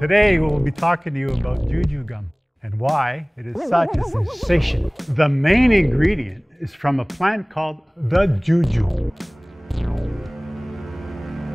Today we'll be talking to you about juju gum and why it is such a sensation. The main ingredient is from a plant called the juju.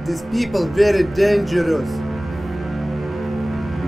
These people very dangerous.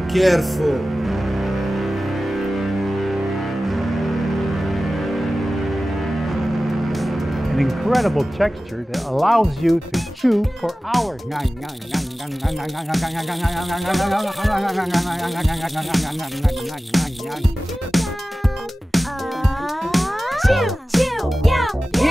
Be careful. An incredible texture that allows you to chew for hours. He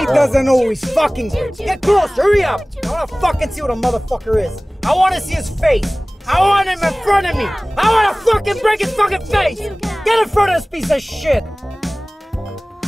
doesn't know who he's fucking. Get close, hurry up. I wanna fucking see what a motherfucker is. I wanna see his face. I want him in front of me. I wanna fucking break his fucking face. Get in front of this piece of shit.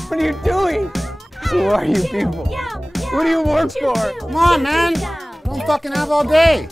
What are you doing? Who are you people? What do you work for? Come on, man. Don't fucking have all day.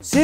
See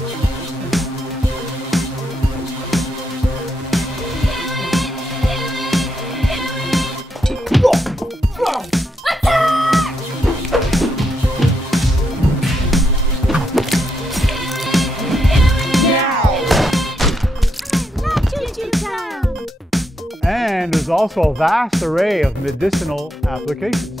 And there's also a vast array of medicinal applications.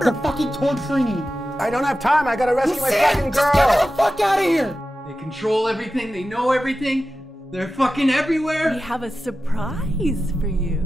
They're fucking torturing me. I don't have time. I gotta rescue my fucking girl. get the fuck out of here. They control everything, they know everything, they're fucking everywhere. We have a surprise for you.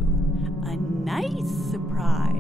A nice surprise.